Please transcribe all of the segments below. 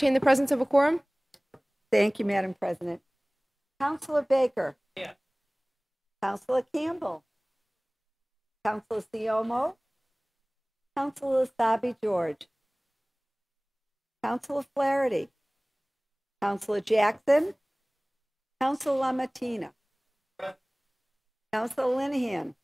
ascertain the presence of a quorum? Thank you, Madam President. Counselor Baker. Here. Counselor Campbell. Counselor Ciommo. Counselor Essaibi George. Counselor Flaherty. Counselor Jackson. Counselor LaMattina. Counselor Linehan.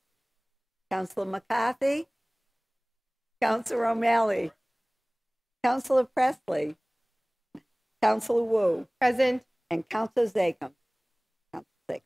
Counselor McCarthy. Counselor O'Malley. Counselor Pressley. Counselor Wu. Present. And Counselor Zakim. Counselor Zakim.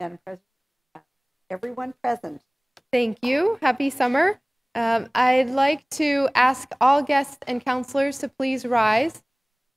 Madam President, everyone present. Thank you. Happy summer. Um, I'd like to ask all guests and counselors to please rise.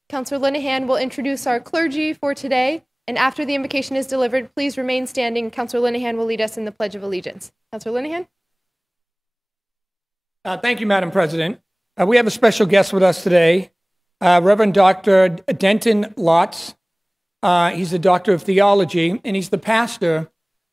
Counselor Linehan will introduce our clergy for today, and after the invocation is delivered, please remain standing. Counselor Linehan will lead us in the Pledge of Allegiance. Counselor Linehan? Uh, thank you, Madam President. Uh, we have a special guest with us today, uh, Reverend Dr. Denton Lotz. Uh, he's a doctor of theology, and he's the pastor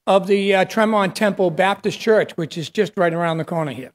of the uh, Tremont Temple Baptist Church, which is just right around the corner here.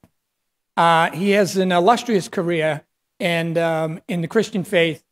Uh, he has an illustrious career and um, in the Christian faith,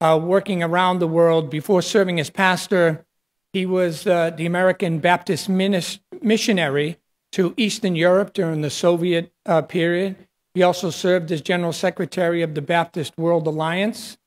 uh, working around the world. Before serving as pastor, he was uh, the American Baptist missionary to Eastern Europe during the Soviet period. He also served as general secretary of the Baptist World Alliance,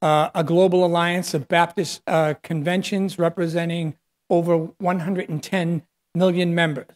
uh, a global alliance of Baptist uh, conventions representing over 110 million members.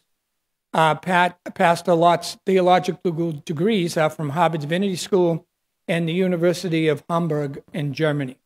Uh, Pat, Pastor Lotz's theological degrees are from Harvard Divinity School and the University of Hamburg in Germany.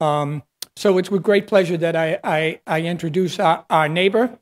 Um, so it's with great pleasure that I, I, I introduce our, our neighbor,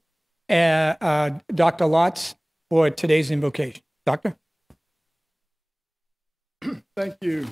uh, uh, Dr. Lotz, for today's invocation. Doctor? Thank you.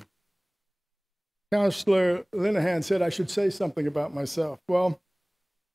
Counselor Linehan said I should say something about myself. Well,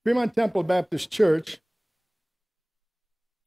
Tremont Temple Baptist Church,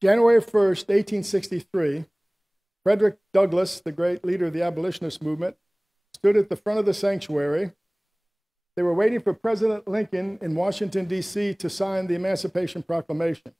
January 1st, 1863, Frederick Douglass, the great leader of the abolitionist movement, stood at the front of the sanctuary. They were waiting for President Lincoln in Washington, D.C. to sign the Emancipation Proclamation.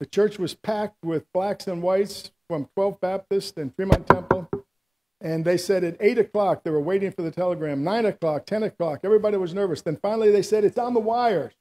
The church was packed with blacks and whites from 12 Baptist and Tremont Temple. And they said at 8 o'clock, they were waiting for the telegram. 9 o'clock, 10 o'clock, everybody was nervous. Then finally they said, It's on the wires.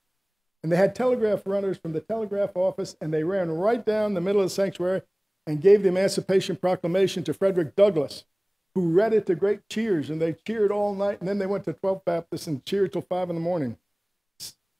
And they had telegraph runners from the telegraph office, and they ran right down the middle of the sanctuary and gave the Emancipation Proclamation to Frederick Douglass, who read it to great cheers. And they cheered all night, and then they went to 12 Baptist and cheered till 5 in the morning.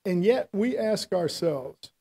And yet we ask ourselves,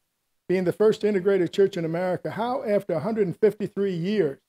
being the first integrated church in America, how after 153 years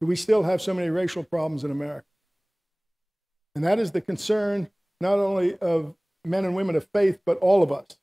do we still have so many racial problems in America? And that is the concern not only of men and women of faith, but all of us.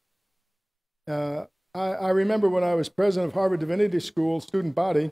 Uh, I, I, remember when I was president of Harvard Divinity School student body,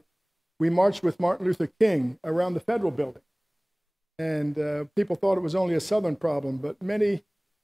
we marched with Martin Luther King around the federal building. And uh, people thought it was only a Southern problem, but many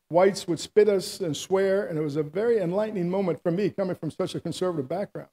whites would spit us and swear, and it was a very enlightening moment for me coming from such a conservative background.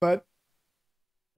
But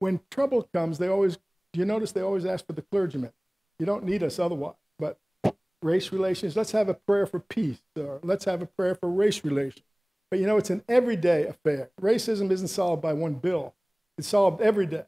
when trouble comes, they always, do you notice they always ask for the clergyman. You don't need us otherwise. But race relations, let's have a prayer for peace, or let's have a prayer for race relations. But you know, it's an everyday affair. Racism isn't solved by one bill, it's solved every day.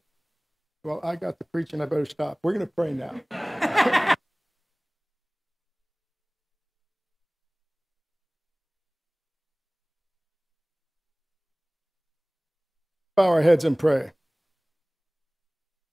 Well, I got the preaching, I better stop. We're going to pray now. Bow our heads and pray.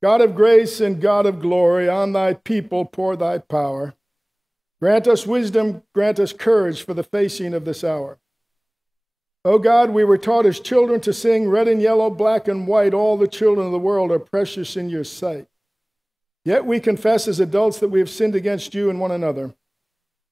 God of grace and God of glory, on thy people pour thy power. Grant us wisdom, grant us courage for the facing of this hour. O God, we were taught as children to sing red and yellow, black and white, all the children of the world are precious in your sight. Yet we confess as adults that we have sinned against you and one another.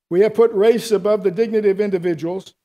We have put race above the dignity of individuals.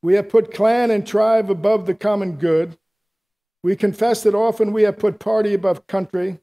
We have put clan and tribe above the common good. We confess that often we have put party above country.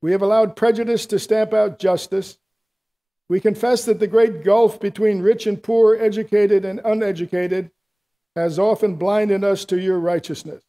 We have allowed prejudice to stamp out justice. We confess that the great gulf between rich and poor, educated and uneducated, has often blinded us to your righteousness.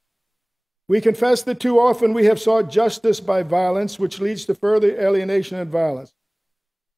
We confess that too often we have sought justice by violence, which leads to further alienation and violence.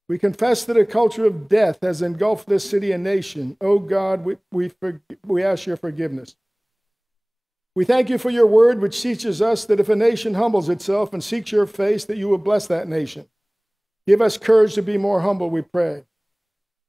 We confess that a culture of death has engulfed this city and nation. Oh God, we, we, we ask your forgiveness. We thank you for your word, which teaches us that if a nation humbles itself and seeks your face, that you will bless that nation. Give us courage to be more humble, we pray.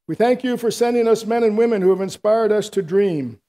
We thank you for sending us men and women who have inspired us to dream,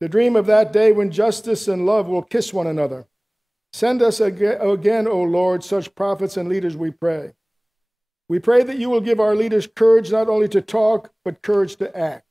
the dream of that day when justice and love will kiss one another. Send us again, O Lord, such prophets and leaders, we pray. We pray that you will give our leaders courage not only to talk, but courage to act.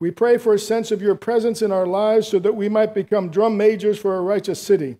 We pray for a sense of your presence in our lives so that we might become drum majors for a righteous city.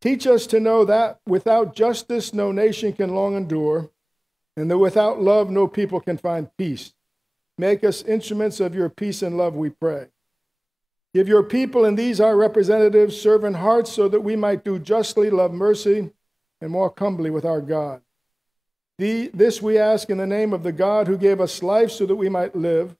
Teach us to know that without justice, no nation can long endure, and that without love, no people can find peace. Make us instruments of your peace and love, we pray. Give your people and these our representatives servant hearts so that we might do justly, love mercy, and walk humbly with our God. The, this we ask in the name of the God who gave us life so that we might live,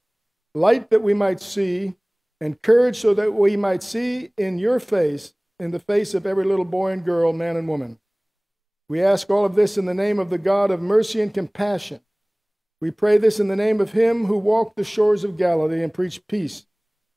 light that we might see, and courage so that we might see in your face, in the face of every little boy and girl, man and woman. We ask all of this in the name of the God of mercy and compassion. We pray this in the name of him who walked the shores of Galilee and preached peace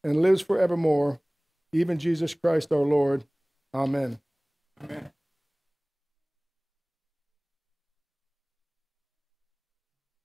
and lives forevermore, even Jesus Christ our Lord. Amen. Amen.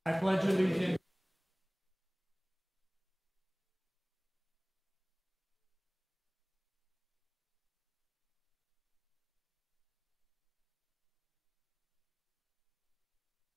I pledge allegiance.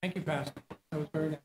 Thank you, Pastor. That was very nice.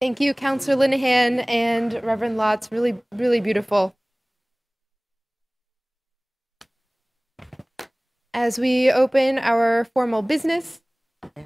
Thank you, Councillor Linehan and Reverend Lotz. Really, really beautiful. As we open our formal business,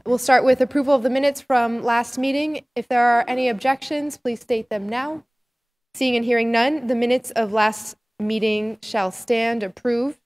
we'll start with approval of the minutes from last meeting. If there are any objections, please state them now. Seeing and hearing none, the minutes of last meeting shall stand approved.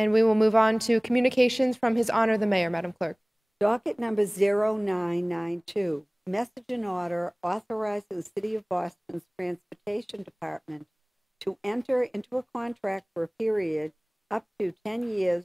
And we will move on to communications from His Honor the Mayor, Madam Clerk. Docket number 0992, message in order authorizing the City of Boston's Transportation Department to enter into a contract for a period up to 10 years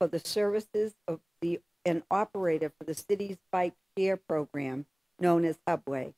for the services of the an operator for the city's bike share program known as Hubway.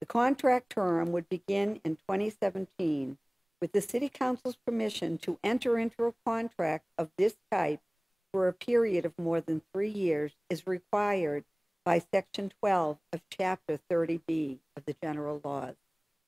The contract term would begin in 2017 with the City Council's permission to enter into a contract of this type for a period of more than three years is required by Section 12 of Chapter 30B of the General Laws.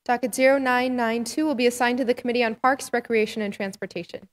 Docket 0992 will be assigned to the Committee on Parks, Recreation, and Transportation.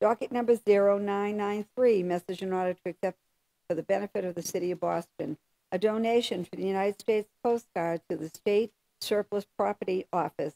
Docket number 0993, message in order to accept for the benefit of the City of Boston, a donation from the United States Coast Guard to the State Surplus Property Office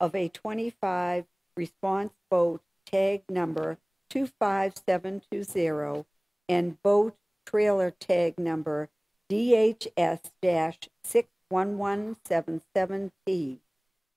of a 25 response boat tag number 25720 and boat trailer tag number DHS-61177T.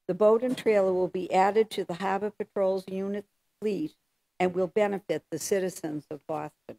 The boat and trailer will be added to the Harbor Patrol's unit fleet and will benefit the citizens of Boston.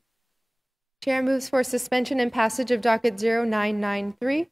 Chair moves for suspension and passage of docket 0993.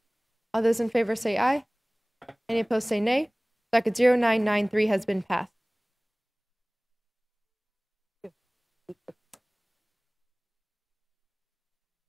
All those in favor say aye. Any opposed say nay. Docket 0993 has been passed.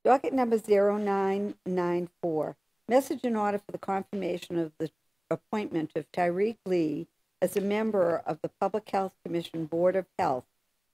Docket number 0994. Message in order for the confirmation of the appointment of Tyrek Lee as a member of the Public Health Commission Board of Health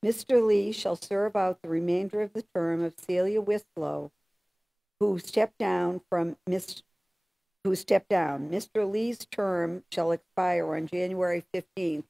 Mr. Lee shall serve out the remainder of the term of Celia Wcislo, who stepped down from Miss who stepped down. Mr. Lee's term shall expire on January 15th,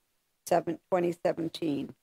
2017.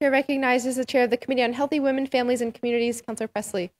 Chair recognizes the chair of the Committee on Healthy Women, Families, and Communities, Councillor Pressley.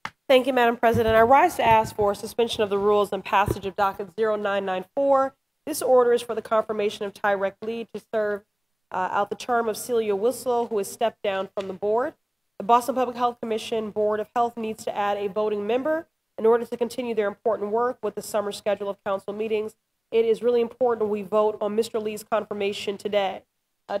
Thank you, Madam President. I rise to ask for suspension of the rules and passage of docket 0994 this order is for the confirmation of Tyrek Lee to serve uh, out the term of Celia Wcislo, who has stepped down from the board. The Boston Public Health Commission Board of Health needs to add a voting member in order to continue their important work with the summer schedule of council meetings. It is really important we vote on Mr. Lee's confirmation today. Uh,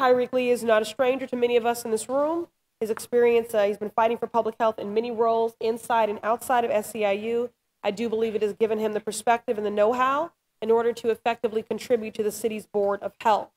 Tyrek Lee is not a stranger to many of us in this room. His experience, uh, he's been fighting for public health in many roles inside and outside of SEIU. I do believe it has given him the perspective and the know how in order to effectively contribute to the city's Board of Health.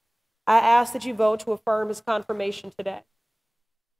I ask that you vote to affirm his confirmation today.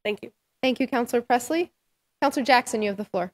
Thank you. Thank you, Councillor Pressley. Councillor Jackson, you have the floor.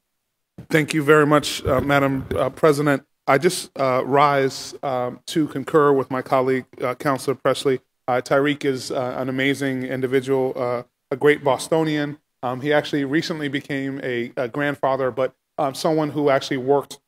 Thank you very much, uh, Madam uh, President. I just uh, rise um, to concur with my colleague, uh, Councillor Pressley. Uh, Tyrek is uh, an amazing individual a great Bostonian. Um, he actually recently became a, a grandfather, but um, someone who actually worked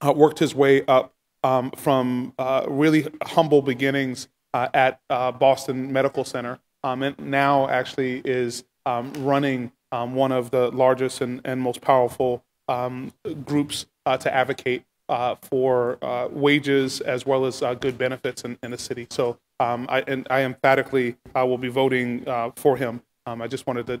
uh, worked his way up um, from uh, really humble beginnings uh, at uh, Boston Medical Center, um, and now actually is um, running um, one of the largest and, and most powerful um, groups uh, to advocate uh, for uh, wages as well as uh, good benefits in, in the city. So um, I, and I emphatically uh, will be voting uh, for him. Um, I just wanted to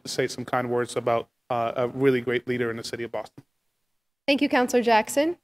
say some kind words about a really great leader in the city of Boston. Thank you, Counselor Jackson.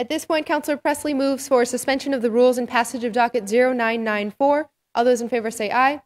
At this point, Counselor Pressley moves for suspension of the rules and passage of docket 0994. All those in favor say aye.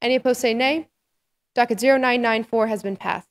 Any opposed say nay. Docket 0994 has been passed.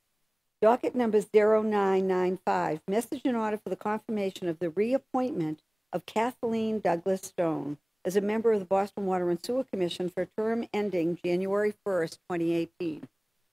Docket number 0995, message in order for the confirmation of the reappointment of Kathleen Douglas Stone as a member of the Boston Water and Sewer Commission for a term ending January 1st, 2018.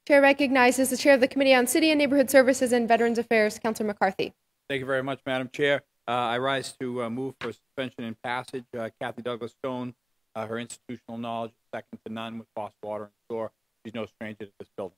Chair recognizes the Chair of the Committee on City and Neighborhood Services and Veterans Affairs, Counselor McCarthy. Thank you very much, Madam Chair. Uh, I rise to uh, move for suspension and passage. Uh, Kathy Douglas Stone, uh, her institutional knowledge is second to none with Boston Water and Sewer. She's no stranger to this building.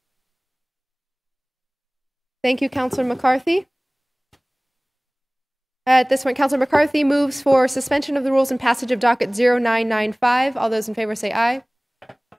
Thank you, Counselor McCarthy. At this point, Counselor McCarthy moves for suspension of the rules and passage of docket 0995. All those in favor say aye.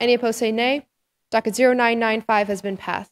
Any opposed say nay. Docket 0995 has been passed.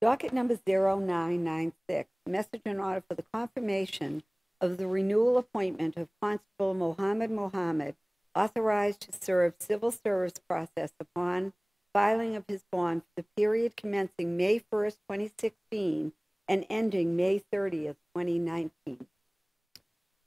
Docket number 0996, message in order for the confirmation of the renewal appointment of Constable Mohammed Mohammed, authorized to serve civil service process upon filing of his bond for the period commencing May 1st, 2016 and ending May 30th, 2019.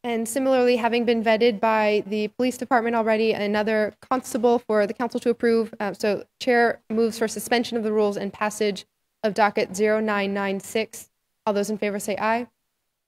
And similarly, having been vetted by the police department already, another constable for the council to approve. Uh, so, chair moves for suspension of the rules and passage of docket 0996. All those in favor say aye.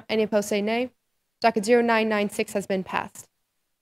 Any opposed say nay. Docket 0996 has been passed.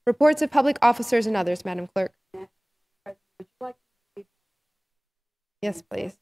Reports of public officers and others, Madam Clerk. Yes, please.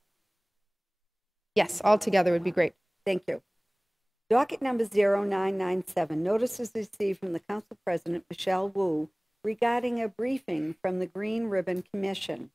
Yes, all together would be great. Thank you. Docket number 0997, notices received from the Council President, Michelle Wu, regarding a briefing from the Green Ribbon Commission.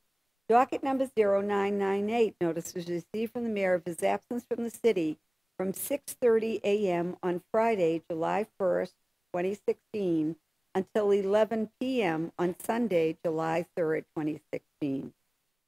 Docket number 0998, notices received from the mayor of his absence from the city from 6:30 a.m. on Friday, July 1st, 2016, until 11 p.m. on Sunday, July 3rd, 2016.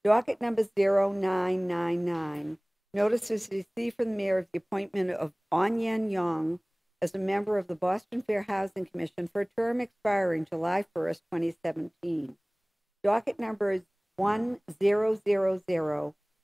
Docket number 0999, notice is received from the mayor of the appointment of Onyen Yong as a member of the Boston Fair Housing Commission for a term expiring July 1st, 2017. Docket number is 1000,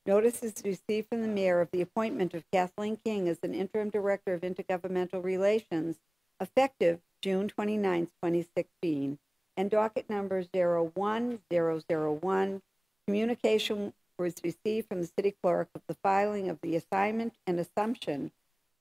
notice is received from the mayor of the appointment of Kathleen King as an interim director of intergovernmental relations effective June 29th, 2016. And docket number 01001, Communication was received from the city clerk of the filing of the assignment and assumption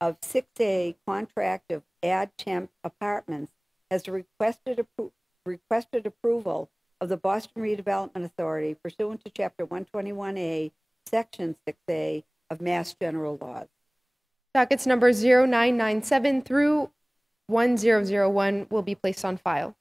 of 6A contract of Ad Temp Apartments as requested, appro- requested approval of the Boston Redevelopment Authority pursuant to Chapter 121A, Section 6A of Mass General Laws. Dockets number 0997 through 1001 will be placed on file.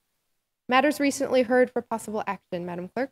Matters recently heard for possible action, Madam Clerk.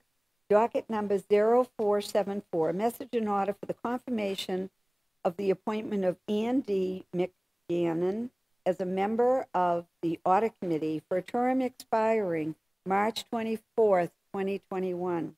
Docket number 0474, message in order for the confirmation of the appointment of Ann D. McGannon as a member of the Audit Committee for a term expiring March 24th, 2021.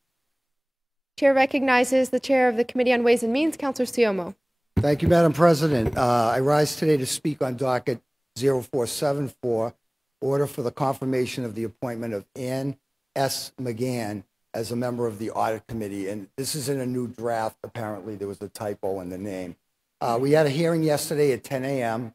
Chair recognizes the Chair of the Committee on Ways and Means, Counselor Ciommo. Thank you, Madam President. Uh, I rise today to speak on docket 0474, order for the confirmation of the appointment of Ann S. McGann as a member of the Audit Committee. And this is in a new draft. Apparently, there was a typo in the name. Uh, we had a hearing yesterday at 10 a.m.,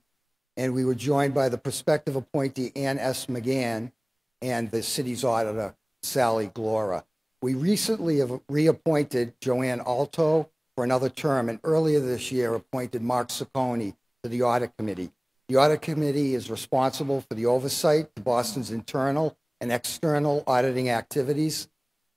and we were joined by the prospective appointee Ann S. McGann and the city's auditor, Sally Glora. We recently have reappointed Joanne Alto for another term, and earlier this year appointed Mark Saccone to the Audit Committee. The Audit Committee is responsible for the oversight of Boston's internal and external auditing activities.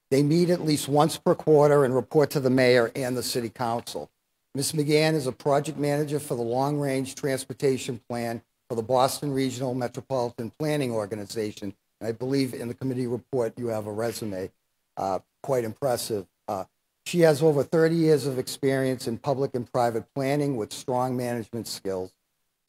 They meet at least once per quarter and report to the mayor and the city council. Ms. McGann is a project manager for the Long Range Transportation Plan for the Boston Regional Metropolitan Planning Organization. And I believe in the committee report you have a resume, uh, quite impressive. Uh, She has over 30 years of experience in public and private planning with strong management skills.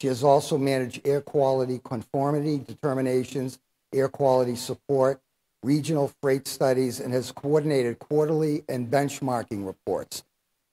She has also managed air quality conformity determinations, air quality support, regional freight studies, and has coordinated quarterly and benchmarking reports.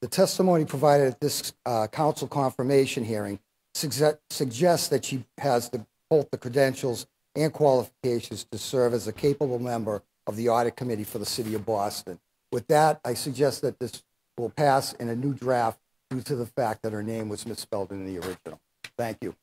The testimony provided at this uh, council confirmation hearing suggests that she has the, both the credentials and qualifications to serve as a capable member of the audit committee for the city of Boston. With that, I suggest that this will pass in a new draft due to the fact that her name was misspelled in the original. Thank you.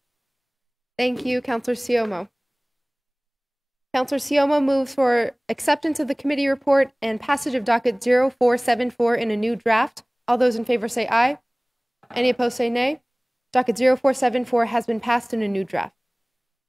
Thank you, Counselor Ciommo. Counselor Ciommo moves for acceptance of the committee report and passage of docket 0474 in a new draft. All those in favor say aye. Any opposed say nay. Docket 0474 has been passed in a new draft.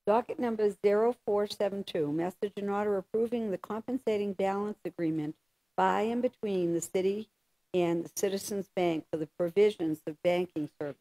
Docket number 0472, message and order approving the compensating balance agreement by and between the city and the Citizens Bank for the provisions of banking services.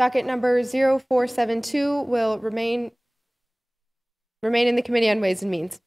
Docket number 0472 will remain remain in the Committee on Ways and Means.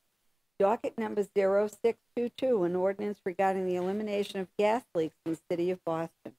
Docket number 0622, an ordinance regarding the elimination of gas leaks in the city of Boston.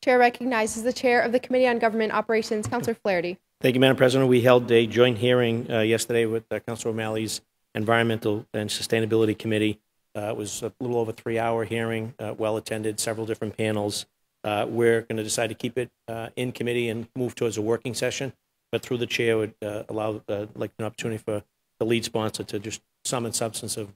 Chair recognizes the Chair of the Committee on Government Operations, Councilor Flaherty. Thank you, Madam President. We held a joint hearing uh, yesterday with uh, Councilor O'Malley's Environmental and Sustainability Committee. Uh, It was a little over three-hour hearing, uh, well-attended, several different panels. Uh, We're going to decide to keep it uh, in committee and move towards a working session, but through the chair would uh, allow, uh, like an opportunity for the lead sponsor to just sum and substance of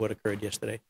what occurred yesterday.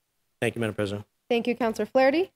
Thank you, Madam President. Thank you, Counselor Flaherty.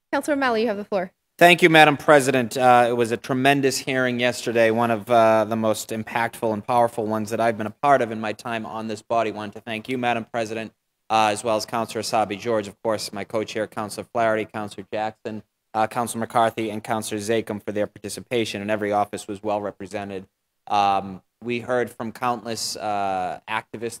Counselor O'Malley, you have the floor. Thank you, Madam President. Uh, it was a tremendous hearing yesterday, one of uh, the most impactful and powerful ones that I've been a part of in my time on this body. Wanted to thank you, Madam President, uh, as well as Councilor Essaibi George, of course, my co-chair, Councilor Flaherty, Councilor Jackson, uh, Councilor McCarthy, and Councilor Zakim for their participation, and every office was well represented. Um, we heard from countless uh, activists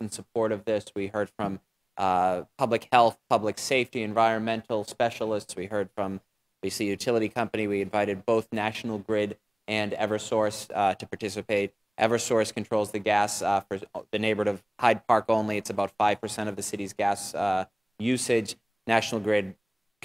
in support of this. We heard from uh, public health, public safety, environmental specialists. We heard from BC Utility Company. We invited both National Grid and Eversource uh, to participate. Eversource controls the gas uh, for the neighborhood of Hyde Park only. It's about 5% of the city's gas uh, usage. National Grid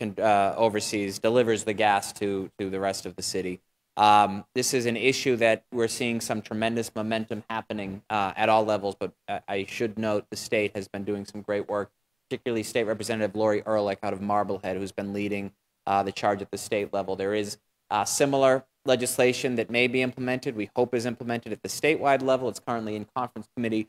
uh, oversees, delivers the gas to, to the rest of the city. Um, this is an issue that we're seeing some tremendous momentum happening uh, at all levels, but I should note the state has been doing some great work, particularly State Representative Lori Ehrlich out of Marblehead, who's been leading uh, the charge at the state level. There is uh, similar legislation that may be implemented. We hope is implemented at the statewide level. It's currently in conference committee,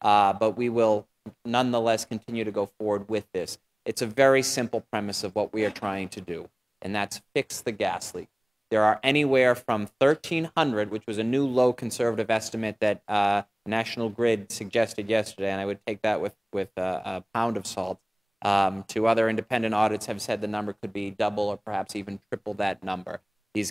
uh, but we will nonetheless continue to go forward with this. It's a very simple premise of what we are trying to do, and that's fix the gas leak. There are anywhere from 1,300, which was a new low conservative estimate that uh, National Grid suggested yesterday, and I would take that with, with uh, a pound of salt, um, to other independent audits have said the number could be double or perhaps even triple that number. These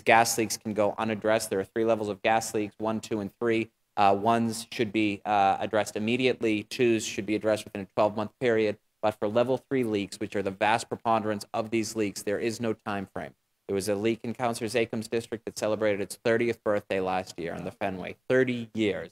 gas leaks can go unaddressed. There are three levels of gas leaks one, two, and three. Uh, ones should be uh, addressed immediately, twos should be addressed within a 12 month period. But for level three leaks, which are the vast preponderance of these leaks, there is no time frame. There was a leak in Councillor Zakim's district that celebrated its 30th birthday last year on the Fenway. 30 years.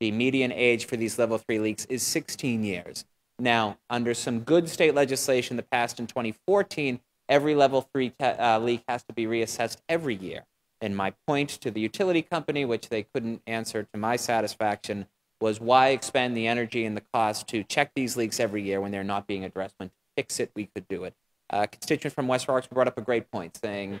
The median age for these level three leaks is 16 years. Now, under some good state legislation that passed in 2014, every level three uh, leak has to be reassessed every year. And my point to the utility company, which they couldn't answer to my satisfaction, was why expend the energy and the cost to check these leaks every year when they're not being addressed? When to fix it, we could do it. Uh, a constituent from West Roxbury brought up a great point, saying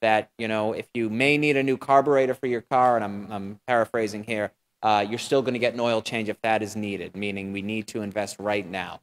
that you know if you may need a new carburetor for your car, and I'm, I'm paraphrasing here, uh, you're still going to get an oil change if that is needed, meaning we need to invest right now.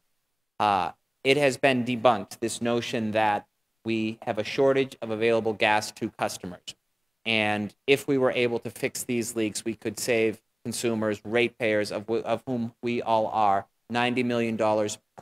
Uh, it has been debunked, this notion that we have a shortage of available gas to customers. And if we were able to fix these leaks, we could save consumers, ratepayers, of, of whom we all are, $90 million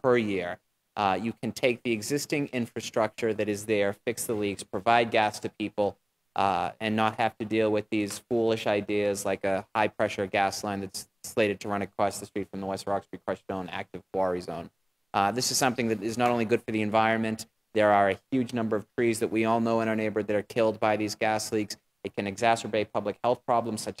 per year. Uh, you can take the existing infrastructure that is there, fix the leaks, provide gas to people, uh, and not have to deal with these foolish ideas like a high pressure gas line that's slated to run across the street from the West Roxbury Crush Zone active quarry zone. Uh, this is something that is not only good for the environment, there are a huge number of trees that we all know in our neighborhood that are killed by these gas leaks. It can exacerbate public health problems such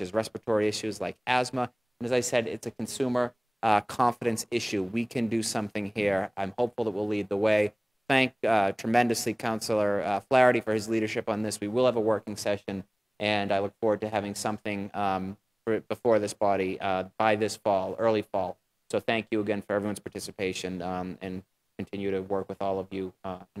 as respiratory issues like asthma. And as I said, it's a consumer uh, confidence issue. We can do something here. I'm hopeful that we'll lead the way. thank uh, tremendously Councilor uh, Flaherty for his leadership on this. We will have a working session, and I look forward to having something um, for, before this body uh, by this fall, early fall. So thank you again for everyone's participation um, and continue to work with all of you uh, in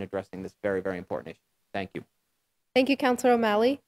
addressing this very, very important issue. Thank you. Thank you, Councilor O'Malley.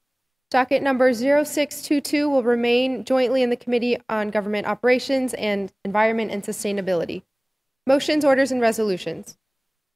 Docket number 0622 will remain jointly in the Committee on Government Operations and Environment and Sustainability. Motions, orders, and resolutions.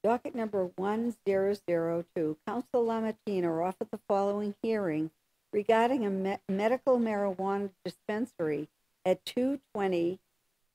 Docket number 1002, Council LaMattina offered the following hearing regarding a me- medical marijuana dispensary at 220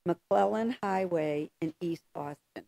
McClellan Highway in East Austin.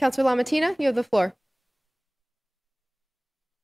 Councilor LaMattina, you have the floor.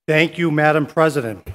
Thank you, Madam President.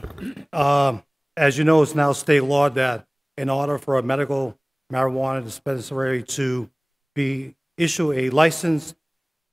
Um, As you know, it's now state law that in order for a medical marijuana dispensary to be, issue a license,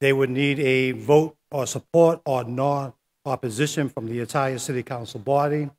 they would need a vote or support or non-opposition from the entire city council body.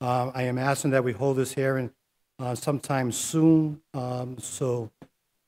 Uh, I am asking that we hold this hearing uh, sometime soon, um, so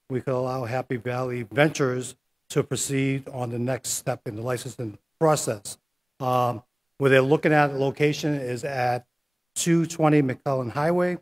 we could allow Happy Valley Ventures to proceed on the next step in the licensing process. Um, Where they're looking at location is at 220 McClellan Highway.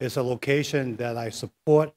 It's a location that I support.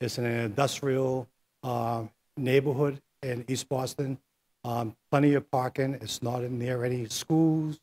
It's an industrial uh, neighborhood in East Boston. Um, Plenty of parking. It's not in near any schools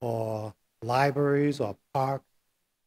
or libraries or parks.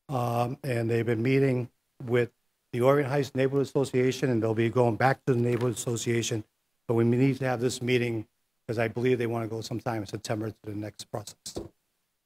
Um, And they've been meeting with the Orient Heights Neighborhood Association, and they'll be going back to the Neighborhood Association. But we need to have this meeting because I believe they want to go sometime in September to the next process.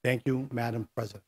Thank you, Madam President.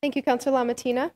Thank you, Councilor LaMattina.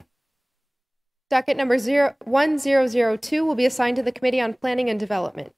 Docket number 0- 1002 will be assigned to the Committee on Planning and Development.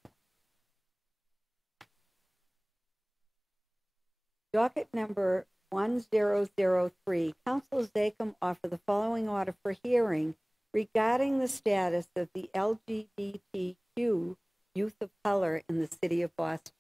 Docket number 1003, Council Zakim offered the following order for hearing regarding the status of the LGBTQ youth of color in the city of Boston.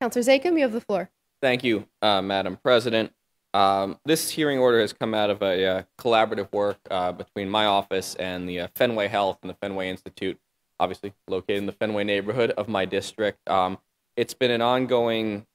Councilor Zakim, you have the floor. Thank you, uh, Madam President. Um, this hearing order has come out of a uh, collaborative work uh, between my office and the uh, Fenway Health and the Fenway Institute, obviously located in the Fenway neighborhood of my district. Um, it's been an ongoing,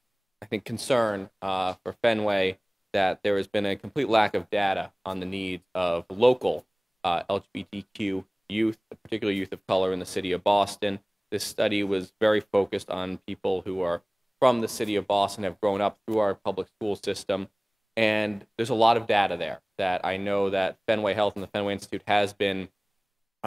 I think, concern uh, for Fenway that there has been a complete lack of data on the needs of local uh, LGBTQ youth, particularly youth of color in the city of Boston. This study was very focused on people who are from the city of Boston, have grown up through our public school system, and there's a lot of data there that I know that Fenway Health and the Fenway Institute has been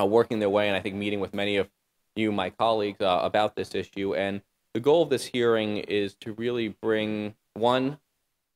uh, working their way, and I think meeting with many of you, my colleagues, uh, about this issue. And the goal of this hearing is to really bring one,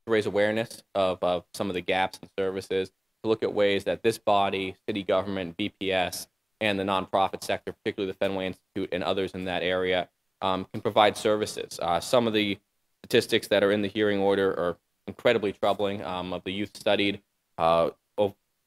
to raise awareness of, of some of the gaps in services, to look at ways that this body, city government, BPS, and the nonprofit sector, particularly the Fenway Institute and others in that area, um, can provide services. Uh, some of the statistics that are in the hearing order are incredibly troubling. Um, of the youth studied, uh,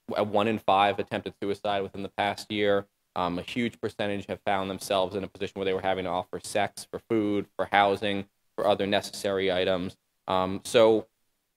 one in five attempted suicide within the past year. Um, a huge percentage have found themselves in a position where they were having to offer sex for food, for housing, for other necessary items. Um, so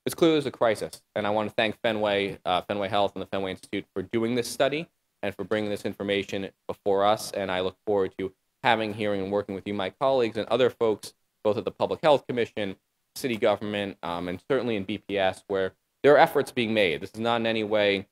it's clear there's a crisis, and I want to thank Fenway, uh, Fenway Health, and the Fenway Institute for doing this study and for bringing this information before us. And I look forward to having hearing and working with you, my colleagues, and other folks, both at the Public Health Commission, city government, um, and certainly in BPS, where there are efforts being made. This is not in any way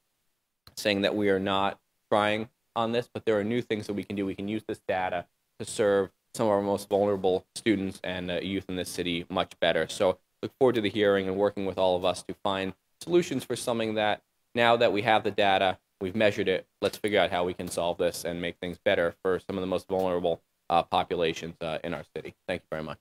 saying that we are not trying on this, but there are new things that we can do. We can use this data to serve some of our most vulnerable students and uh, youth in this city much better. So look forward to the hearing and working with all of us to find solutions for something that now that we have the data, we've measured it, let's figure out how we can solve this and make things better for some of the most vulnerable uh, populations uh, in our city. Thank you very much.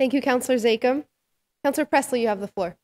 Thank you, Councilor Zakim. Councilor Pressley, you have the floor.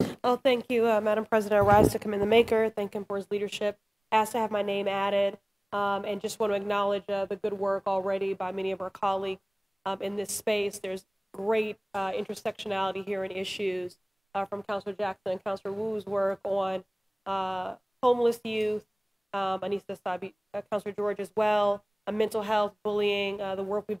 Oh, thank you, uh, Madam President. I rise to commend the maker, thank him for his leadership, asked to have my name added, um, and just want to acknowledge uh, the good work already by many of our colleagues um, in this space. There's great uh, intersectionality here in issues uh, from Councilor Jackson and Councilor Wu's work on uh, homeless youth, um, Anissa Sabi, uh, Councilor George as well, uh, mental health, bullying, uh, the work we've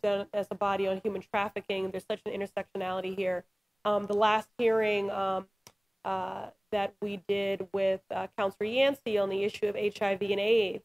done as a body on human trafficking. There's such an intersectionality here. Um, the last hearing um, uh, that we did with uh, Councilor Yancey on the issue of HIV and AIDS,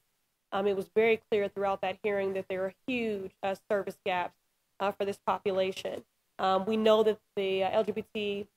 um, it was very clear throughout that hearing that there are huge uh, service gaps uh, for this population. Um, we know that the uh, LGBT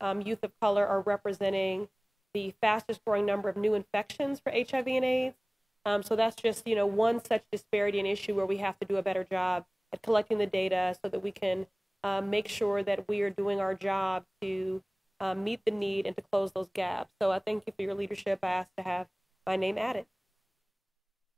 um, youth of color are representing the fastest growing number of new infections for HIV and AIDS. Um, so that's just you know one such disparity and issue where we have to do a better job at collecting the data so that we can uh, make sure that we are doing our job to uh, meet the need and to close those gaps. So I thank you for your leadership. I asked to have my name added.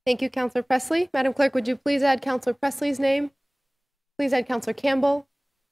Thank you, Councillor Pressley. Madam Clerk, would you please add Councillor Pressley's name? Please add Councillor Campbell,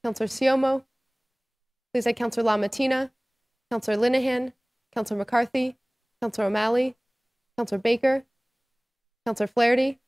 Councillor Ciommo. Please add Councillor LaMattina, Councillor Linehan, Councillor McCarthy, Councillor O'Malley, Councillor Baker, Councillor Flaherty.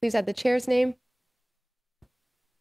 Please add the chair's name.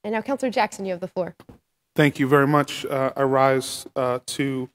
And now, Councillor Jackson, you have the floor. Thank you very much. Uh, I rise uh, to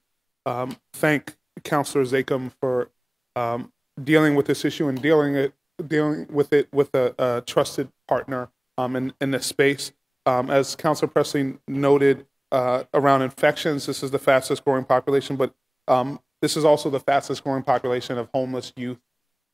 um, thank Councillor Zakim for um, dealing with this issue and dealing it dealing with it with a, a trusted partner um, in, in this space. Um, as Councillor Pressley noted uh, around infections, this is the fastest growing population, but um, this is also the fastest growing population of homeless youth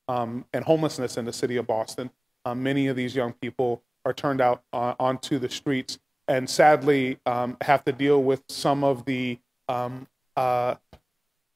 um, and homelessness in the city of Boston. Um, many of these young people are turned out uh, onto the streets and sadly um, have to deal with some of the uh,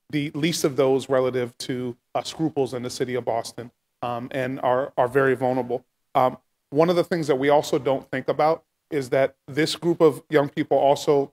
the least of those relative to uh, scruples in the city of Boston um, and are, are very vulnerable. Um, one of the things that we also don't think about is that this group of young people also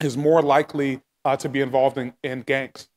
is more likely uh, to be involved in, in gangs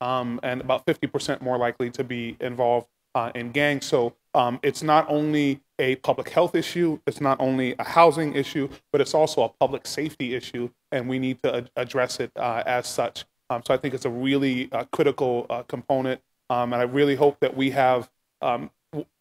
um, and about 50% more likely to be involved uh, in gangs. So um, it's not only a public health issue, it's not only a housing issue, but it's also a public safety issue, and we need to ad- address it uh, as such. Um, so I think it's a really uh, critical uh, component, um, and I really hope that we have um,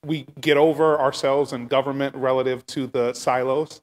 we get over ourselves and government relative to the silos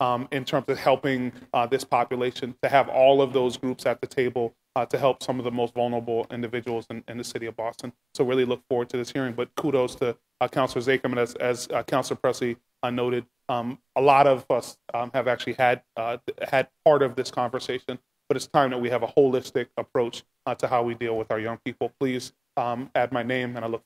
um, in terms of helping uh, this population to have all of those groups at the table uh, to help some of the most vulnerable individuals in, in, the city of Boston. So really look forward to this hearing. But kudos to uh, Councillor Zakim, and as, as uh, Councillor Pressley uh, noted, um, a lot of us um, have actually had uh, had part of this conversation. But it's time that we have a holistic approach uh, to how we deal with our young people. Please um, add my name, and I look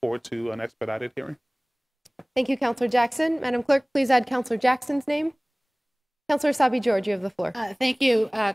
forward to an expedited hearing. Thank you, Councillor Jackson. Madam Clerk, please add Councillor Jackson's name. Councillor Essaibi George, you have the floor. Uh, thank you, uh,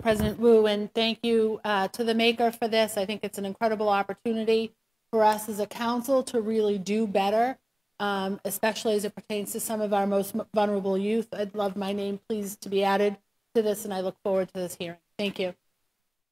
President Wu, and thank you uh, to the maker for this. I think it's an incredible opportunity for us as a council to really do better, um, especially as it pertains to some of our most vulnerable youth. I'd love my name, please, to be added to this, and I look forward to this hearing. Thank you.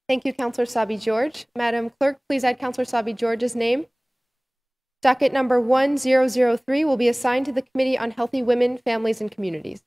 Thank you, Councillor Essaibi George. Madam Clerk, please add Councillor Essaibi George's name. Docket number 1003 will be assigned to the Committee on Healthy Women, Families, and Communities.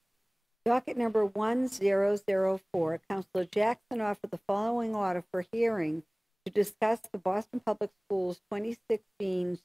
Docket number 1004, Councilor Jackson offered the following order for hearing to discuss the Boston Public Schools 2016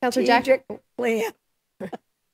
Councilor Jackson. plan.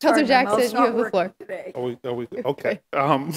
Councilor Jackson, you have the floor. Are we, are we, okay. Um,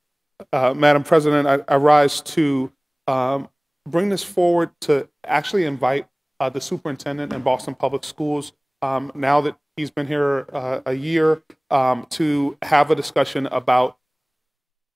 uh, Madam President, I, I rise to um, bring this forward to actually invite uh, the superintendent in Boston Public Schools, um, now that he's been here uh, a year, um, to have a discussion about,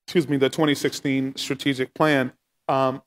excuse me, the 2016 strategic plan. Um,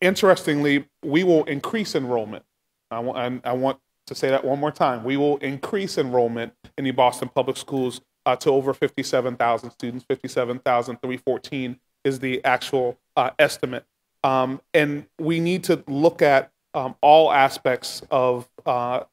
interestingly, we will increase enrollment. I want, I want to say that one more time. We will increase enrollment in the Boston Public Schools uh, to over 57,000 students. 57,314 is the actual uh, estimate. Um, and we need to look at um, all aspects of uh,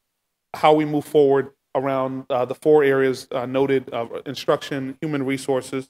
how we move forward around uh, the four areas uh, noted instruction, human resources,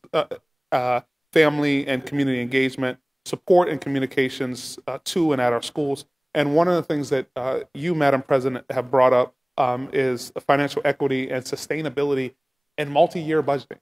uh, family and community engagement, support and communications to and at our schools. And one of the things that you, Madam President, have brought up um, is financial equity and sustainability and multi-year budgeting.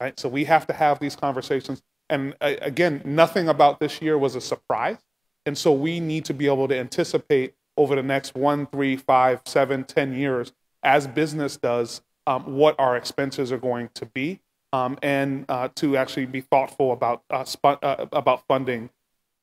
Right, so we have to have these conversations. And uh, again, nothing about this year was a surprise, and so we need to be able to anticipate over the next one, three, five, seven, ten years, as business does, um, what our expenses are going to be, um, and uh, to actually be thoughtful about uh, uh, about funding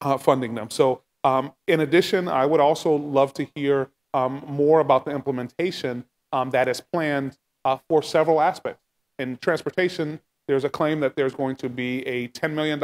uh, funding them. So, um, in addition, I would also love to hear um, more about the implementation um, that is planned uh, for several aspects in transportation, there's a claim that there's going to be a $10 million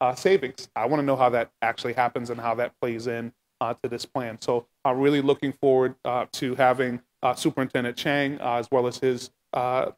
uh, savings. I want to know how that actually happens and how that plays in to this plan. So I'm really looking forward uh, to having uh, Superintendent Chang, uh, as well as his uh,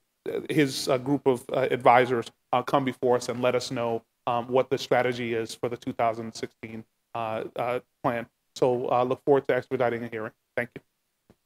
his uh, group of uh, advisors uh, come before us and let us know um, what the strategy is for the 2016 uh, uh, plan. So uh, look forward to expediting a hearing. Thank you.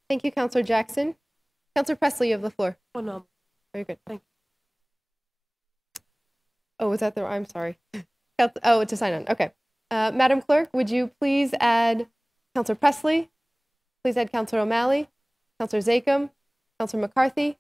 Thank you, Counselor Jackson. Counselor Pressley, you have the floor. Oh, no. Very good. Thank you. Oh, was that the, I'm sorry. Couns- Oh, to sign on, okay. Uh, Madam Clerk, would you please add Counselor Pressley? Please add Counselor O'Malley, Counselor Zakim, Counselor McCarthy,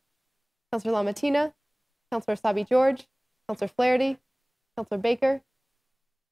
Counselor LaMattina, Counselor Essaibi George, Counselor Flaherty, Counselor Baker.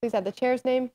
Please add the chair's name.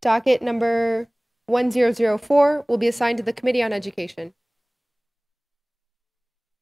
Docket number 1004 will be assigned to the Committee on Education.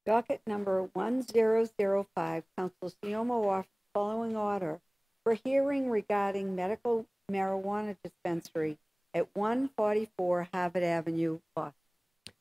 Docket number 1005, Council Ciommo offers following order for hearing regarding medical marijuana dispensary at 144 Harvard Avenue, Boston.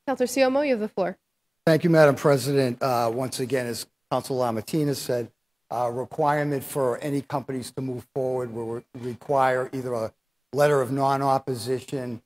Counselor Ciommo, you have the floor. Thank you, Madam President. Uh, Once again, as Council LaMattina said, uh, requirement for any companies to move forward will re- require either a letter of non-opposition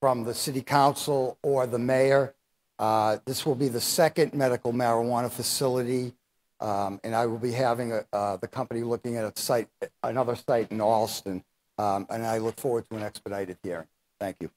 from the city council or the mayor. Uh, This will be the second medical marijuana facility, um, and I will be having a- uh, the company looking at a site, another site in Allston, Um, and I look forward to an expedited hearing. Thank you.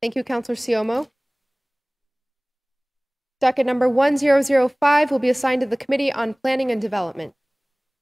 Thank you, Counselor Ciommo. Docket number 1005 will be assigned to the Committee on Planning and Development.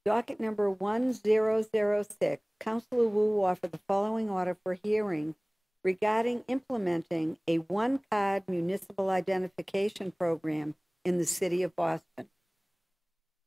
Docket number 1006, Councilor Wu offered the following order for hearing regarding implementing a one-card municipal identification program in the city of Boston.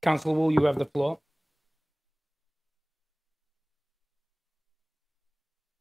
Councilor Wu, you have the floor.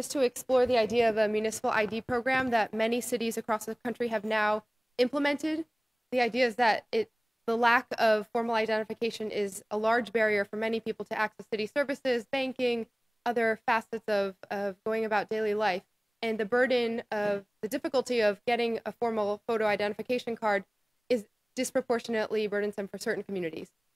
Just to explore the idea of a municipal ID program that many cities across the country have now implemented. The idea is that it, the lack of formal identification is a large barrier for many people to access city services, banking, other facets of, of going about daily life. And the burden of the difficulty of getting a formal photo identification card is disproportionately burdensome for certain communities.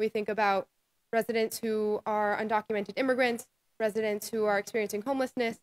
We think about residents who are undocumented immigrants, residents who are experiencing homelessness,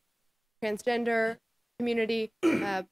transgender community. Uh,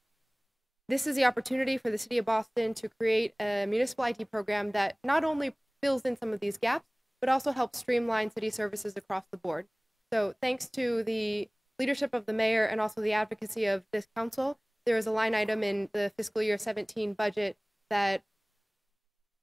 this is the opportunity for the city of Boston to create a municipal ID program that not only fills in some of these gaps, but also helps streamline city services across the board. So, thanks to the leadership of the mayor and also the advocacy of this council, there is a line item in the fiscal year 17 budget that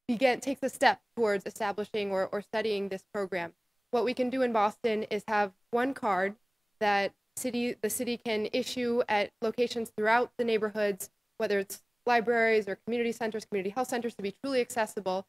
begin takes a step towards establishing or, or studying this program. What we can do in Boston is have one card that city the city can issue at locations throughout the neighborhoods, whether it's libraries or community centers, community health centers, to be truly accessible,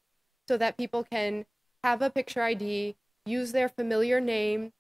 so that people can have a picture ID, use their familiar name,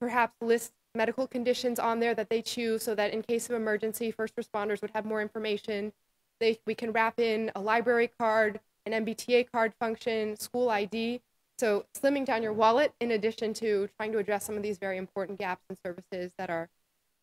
perhaps list medical conditions on there that they choose, so that in case of emergency, first responders would have more information. They we can wrap in a library card, an MBTA card function, school ID. So slimming down your wallet in addition to trying to address some of these very important gaps in services that are,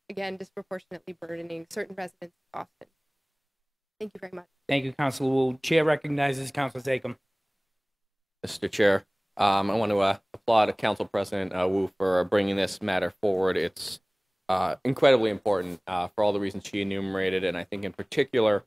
again, disproportionately burdening certain residents of Boston. Thank you very much. Thank you, Councilor Wu. Chair recognizes Councilor Zakim. Mr. Chair. Um, I want to uh, applaud Council President uh, Wu for bringing this matter forward. It's uh, incredibly important uh, for all the reasons she enumerated, and I think in particular,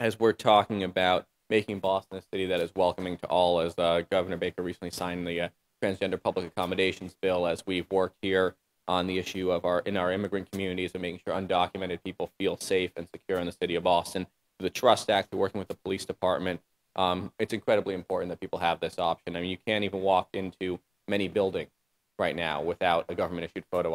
as we're talking about making Boston a city that is welcoming to all, as uh, Governor Baker recently signed the uh, transgender public accommodations bill, as we've worked here on the issue of our in our immigrant communities and making sure undocumented people feel safe and secure in the city of Boston. The Trust Act, working with the police department, um, it's incredibly important that people have this option. I mean, you can't even walk into many buildings right now without a government issued photo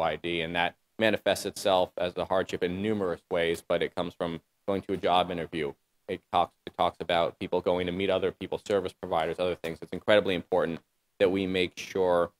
ID, and that manifests itself as a hardship in numerous ways. But it comes from going to a job interview. It talks it talks about people going to meet other people, service providers, other things. It's incredibly important that we make sure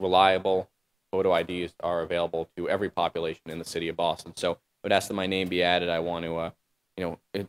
reliable photo IDs are available to every population in the city of Boston. So, I would ask that my name be added. I want to, uh, you know, it,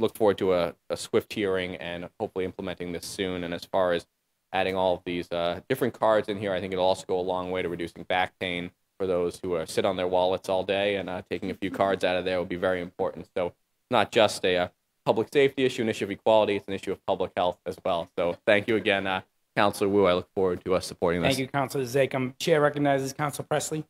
look forward to a, a swift hearing and hopefully implementing this soon. And as far as adding all of these uh, different cards in here, I think it'll also go a long way to reducing back pain for those who uh, sit on their wallets all day. And uh, taking a few cards out of there would be very important. So not just a, uh public safety issue, an issue of equality, it's an issue of public health as well. So thank you again, uh, Councilor Wu. I look forward to us supporting this. Thank you, Councilor Zakim. Chair recognizes Councilor Pressley.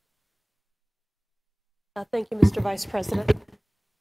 Uh, Thank you, Mr. Vice President.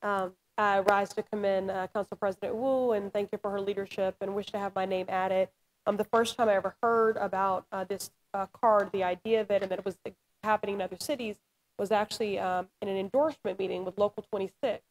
Um, I rise to commend uh, Council President Wu and thank you for her leadership and wish to have my name added Um, the first time I ever heard about uh, this uh, card, the idea of it, and that it was happening in other cities, was actually um, in an endorsement meeting with Local 26.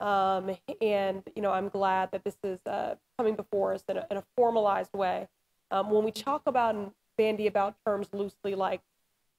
Um, and you know, I'm glad that this is uh, coming before us in a, in a formalized way. Um, when we talk about and bandy about terms loosely like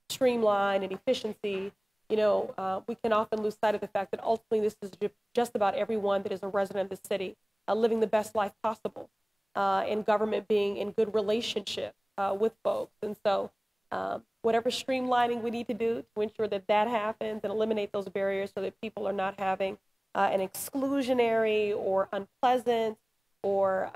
streamline and efficiency, you know, uh, we can often lose sight of the fact that ultimately this is just about everyone that is a resident of the city uh, living the best life possible, uh, and government being in good relationship uh, with folks. And so, um, whatever streamlining we need to do to ensure that that happens and eliminate those barriers so that people are not having uh, an exclusionary or unpleasant or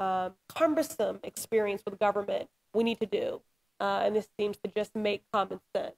um, cumbersome experience with government, we need to do. Uh, and this seems to just make common sense.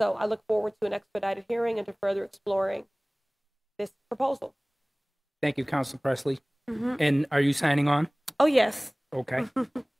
So I look forward to an expedited hearing and to further exploring this proposal. Thank you, Council Pressley. Mhm. And are you signing on? Oh, yes. Okay.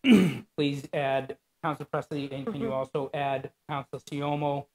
Please add Council Pressley, and can you Mhm. also add Council Ciommo,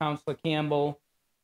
Councilor Campbell,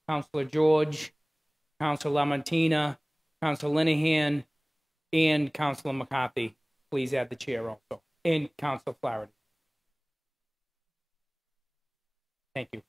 Councilor George, Councilor LaMattina, Councilor Linehan, and Councilor McCarthy. Please add the chair also, and Councilor Flaherty. Thank you.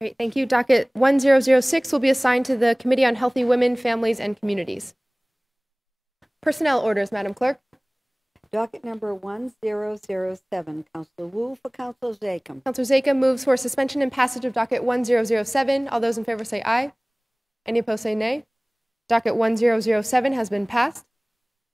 Great, thank you. Docket 1006 will be assigned to the Committee on Healthy Women, Families, and Communities. Personnel orders, Madam Clerk. Docket number 1007, Councilor Wu for Councilor Zakim. Councilor Zakim moves for suspension and passage of docket 1007. All those in favor say aye. Any opposed say nay. Docket 1007 has been passed.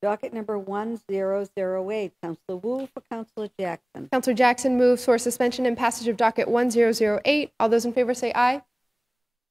Docket number 1008, Councilor Wu for Councilor Jackson. Councilor Jackson moves for suspension and passage of docket 1008. All those in favor say aye.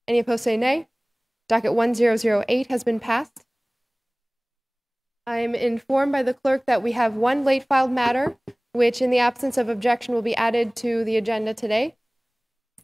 Any opposed say nay. Docket 1008 has been passed. I'm informed by the clerk that we have one late filed matter, which in the absence of objection will be added to the agenda today.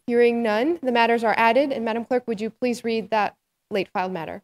Hearing none, the matters are added, and Madam Clerk, would you please read that late filed matter?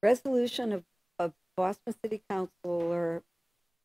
Resolution of, of Boston City Councilor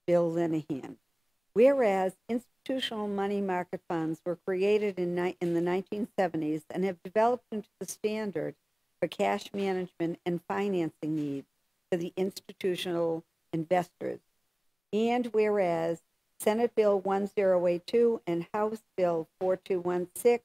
Bill Linehan. Whereas institutional money market funds were created in, in the 1970s and have developed into the standard for cash management and financing needs the institutional investors. And whereas Senate Bill 1082 and House Bill 4216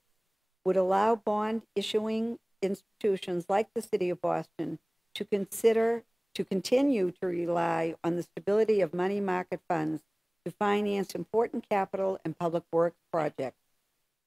would allow bond issuing institutions like the City of Boston to consider to continue to rely on the stability of money market funds to finance important capital and public works projects.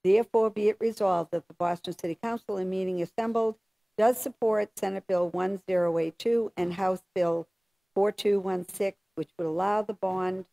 Therefore, be it resolved that the Boston City Council in meeting assembled does support Senate Bill 1082 and House Bill 4216, which would allow the bond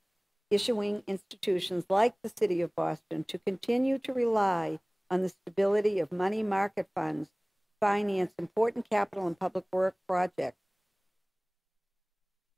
issuing institutions like the City of Boston to continue to rely on the stability of money market funds to finance important capital and public work projects.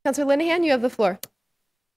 Counselor Linehan, you have the floor.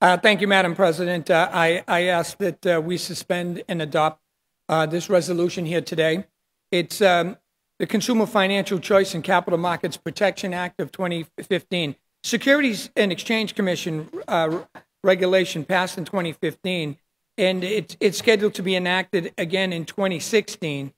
Uh, Thank you, Madam President. Uh, I, I ask that uh, we suspend and adopt uh, this resolution here today. It's um, the Consumer Financial Choice and Capital Markets Protection Act of 2015. Securities and Exchange Commission uh, regulation passed in 2015, and it's, it's scheduled to be enacted again in 2016.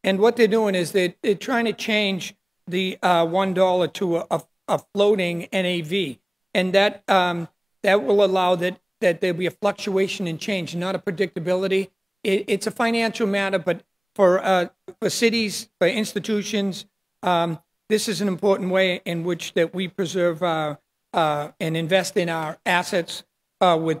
And what they're doing is they, they're trying to change the uh, $1 to a, a, floating NAV. And that, um, that will allow that, that there'll be a fluctuation in change, not a predictability. It, it's a financial matter, but for, uh, for cities, for institutions, um, this is an important way in which that we preserve uh, uh, and invest in our assets uh, with,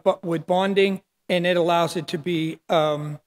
with bonding, and it allows it to be um,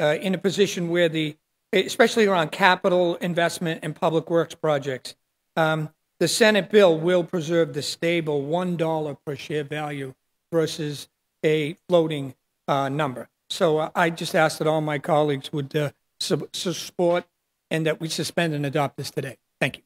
uh, in a position where the, especially around capital investment and public works projects, um, the Senate bill will preserve the stable $1 per share value versus a floating uh, number. So I just ask that all my colleagues would su- support and that we suspend and adopt this today. Thank you.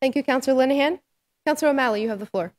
Thank you, Counselor Linehan. Counselor O'Malley, you have the floor.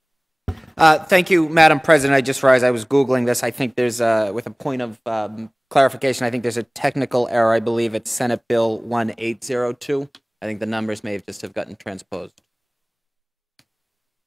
Uh, Thank you, Madam President. I just realized I was Googling this. I think there's, uh, with a point of um, clarification, I think there's a technical error. I believe it's Senate Bill 1802. I think the numbers may have just have gotten transposed.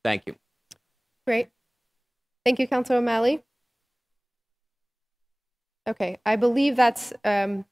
Thank you. Great. Thank you, Counselor O'Malley. Okay, I believe that's um,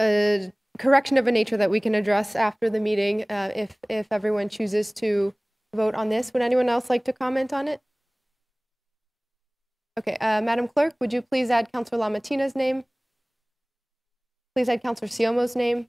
a correction of a nature that we can address after the meeting uh, if, if everyone chooses to vote on this. Would anyone else like to comment on it? Okay, uh, Madam Clerk, would you please add Councilor LaMattina's name? Please add Councilor Ciommo's name.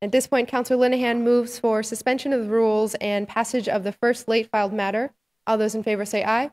At this point, Councilor Linehan moves for suspension of the rules and passage of the first late filed matter. All those in favor say aye.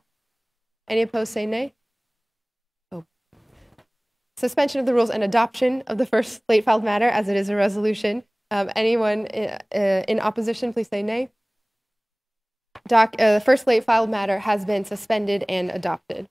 Any opposed say nay. Suspension of the rules and adoption of the first late filed matter as it is a resolution. Um, anyone uh, uh, in opposition, please say nay. Doc, uh, the first late filed matter has been suspended and adopted.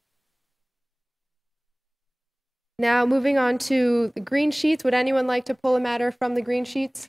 Now, moving on to the green sheets. Would anyone like to pull a matter from the green sheets?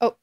Oh,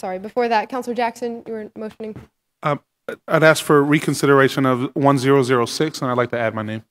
sorry. Before that, Councilor Jackson, you were motioning. Um, I'd ask for reconsideration of 1006, and I'd like to add my name.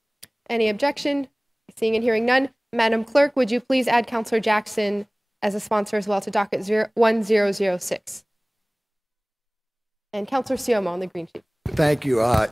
Any objection? Seeing and hearing none. Madam Clerk, would you please add Councilor Jackson as a sponsor as well to docket 0- 1006? And Councilor Ciommo on the green sheet. Thank you. Uh,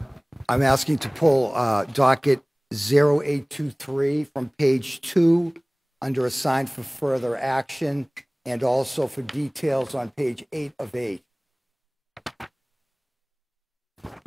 I'm asking to pull uh, docket 0823 from page two under assigned for further action and also for details on page eight of eight.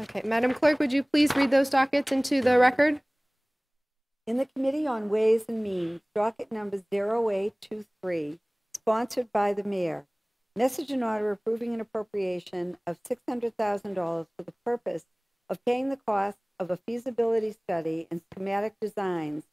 Okay, Madam Clerk, would you please read those dockets into the record? In the Committee on Ways and Means, docket number 0823, sponsored by the mayor, message and order approving an appropriation of $600,000 for the purpose of paying the cost of a feasibility study and schematic designs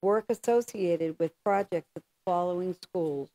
work associated with projects at the following schools.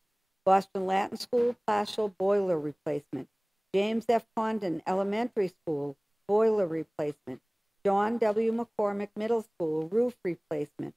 Boston Latin School partial boiler replacement. James F. Condon Elementary School boiler replacement. John W. McCormack Middle School roof replacement.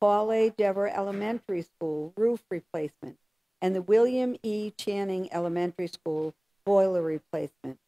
Paul A. Dever Elementary School roof replacement. And the William E. Channing Elementary School boiler replacement.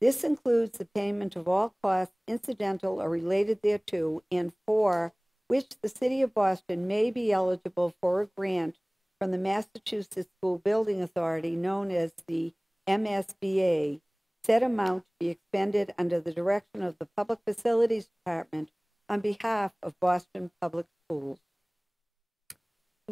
This includes the payment of all costs incidental or related thereto and for which the City of Boston may be eligible for a grant from the Massachusetts School Building Authority known as the MSBA. Said amount to be expended under the direction of the Public Facilities Department on behalf of Boston Public Schools.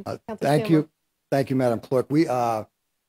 Uh, Thank you. Thank you, Madam Clerk. We, uh,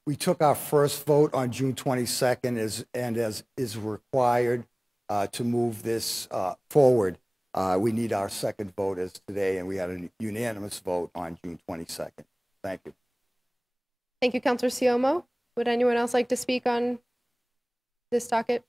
we took our first vote on June 22nd as, and as is required uh, to move this uh, forward, uh, we need our second vote as today, and we had a unanimous vote on June 22nd. Thank you. Thank you, Councilor Ciommo. Would anyone else like to speak on this docket?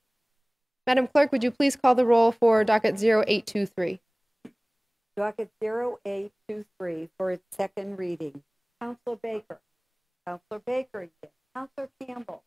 Madam Clerk, would you please call the roll for docket 0823? Docket 0823 for its second reading. Counselor Baker. Counselor Baker, yes. Counselor Campbell.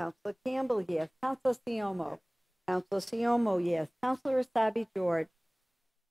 Counselor Campbell, yes. Counselor Ciommo. Counselor Ciommo, yes. Counselor Essaibi George.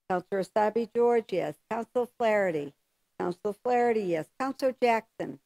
Counselor Essaibi George, yes. Counselor Flaherty. Counselor Flaherty, yes. Counselor Jackson.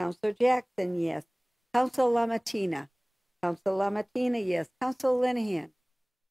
Counselor Jackson, yes. Counselor LaMattina. Counselor LaMattina, yes. Council Linehan.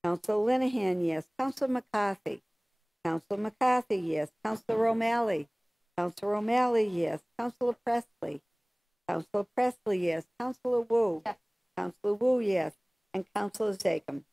Counselor Linehan, yes. Council McCarthy. Council McCarthy, yes. Council O'Malley. Counselor O'Malley, yes. Counselor Pressley. Council Pressley, yes. Counselor Wu. Counselor Wu, yes. And Counselor Zakim.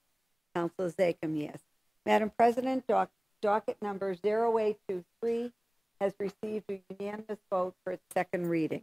Counselor Zakim, yes. Madam President, doc, docket number 0823 has received a unanimous vote for its second reading.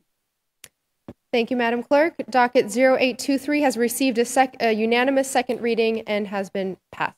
Thank you, Madam Clerk. Docket 0823 has received a, sec- a unanimous second reading and has been passed.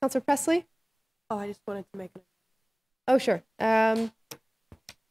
Councilor Pressley? Oh, I just wanted to make an Oh, sure. Um,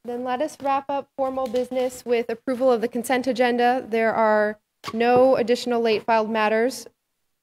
then let us wrap up formal business with approval of the consent agenda. There are no additional late filed matters.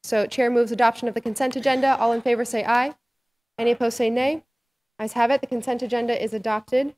So Chair moves adoption of the consent agenda. All in favor say aye. Any opposed say nay. Ayes have it. The consent agenda is adopted.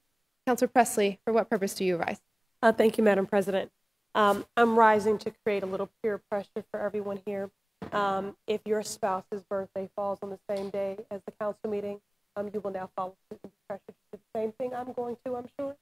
Councilor Pressley, for what purpose do you rise? Uh, thank you, Madam President. Um, I'm rising to create a little peer pressure for everyone here. Um, if your spouse's birthday falls on the same day as the council meeting, um, you will now follow suit and be pressured to do the same thing I'm going to, I'm sure.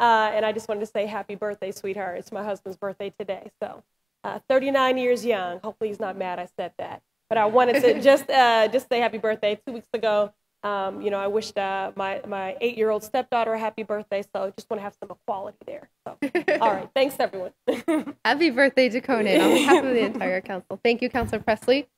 Uh, and I just wanted to say happy birthday, sweetheart. It's my husband's birthday today. So, uh, 39 years young. Hopefully he's not mad I said that. But I wanted to just uh, just say happy birthday. Two weeks ago, um, you know, I wished uh, my my eight year old stepdaughter a happy birthday. So I just want to have some equality there. So, all right, thanks everyone. Happy birthday to Conan on behalf of the entire council. Thank you, Councilor Pressley.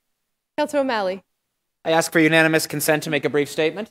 Councilor O'Malley. I ask for unanimous consent to make a brief statement.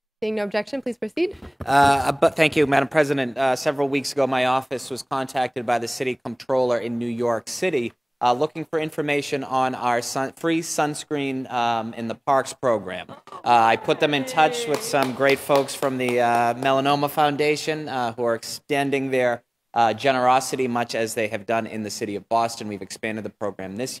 Seeing no objection, please proceed. Uh, but thank you, Madam President. Uh, several weeks ago, my office was contacted by the city comptroller in New York City uh, looking for information on our sun, free sunscreen um, in the parks program. Uh, I put them in touch with some great folks from the uh, Melanoma Foundation uh, who are extending their uh, generosity much as they have done in the city of Boston. We've expanded the program this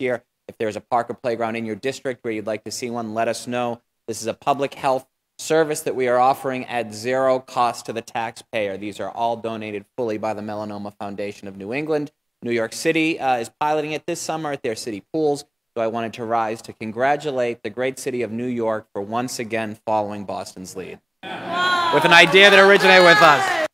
year. If there's a park or playground in your district where you'd like to see one, let us know. This is a public health service that we are offering at zero cost to the taxpayer. These are all donated fully by the Melanoma Foundation of New England. New York City uh, is piloting it this summer at their city pools. So I wanted to rise to congratulate the great city of New York for once again following Boston's lead with an idea that originated with us.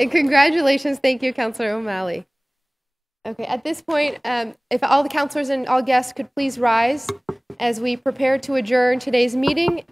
And congratulations. Thank you, Councilor O'Malley. Okay, at this point, um, if all the councilors and all guests could please rise as we prepare to adjourn today's meeting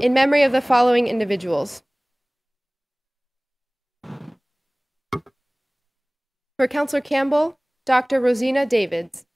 in memory of the following individuals. For Councilor Campbell, Dr. Rosina Davids.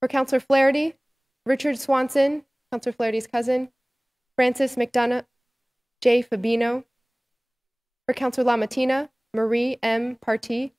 For Councilor Flaherty, Richard Swanson, Councilor Flaherty's cousin, Francis McDonough, J. Fabino. For Councilor LaMattina, Marie M. Partee.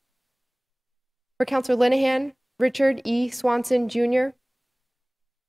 For Councilor Linehan, Richard E. Swanson Jr.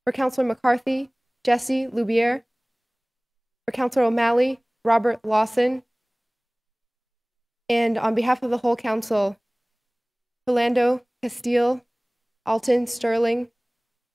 For Councilor McCarthy, Jesse Lubier. For Councilor O'Malley, Robert Lawson. And on behalf of the whole council, Philando Castile, Alton Sterling,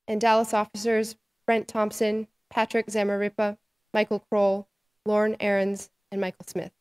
and Dallas officers Brent Thompson, Patrick Zamarripa, Michael Krol, Lorne Ahrens, and Michael Smith.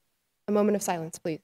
A moment of silence, please.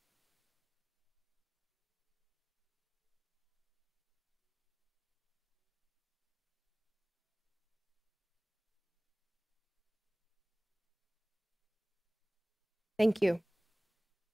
Thank you.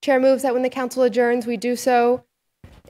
Chair moves that when the council adjourns, we do so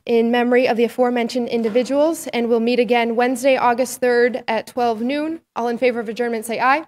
in memory of the aforementioned individuals, and we'll meet again Wednesday, August 3rd at 12 noon. All in favor of adjournment say aye.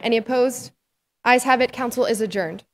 Any opposed? Ayes have it, council is adjourned.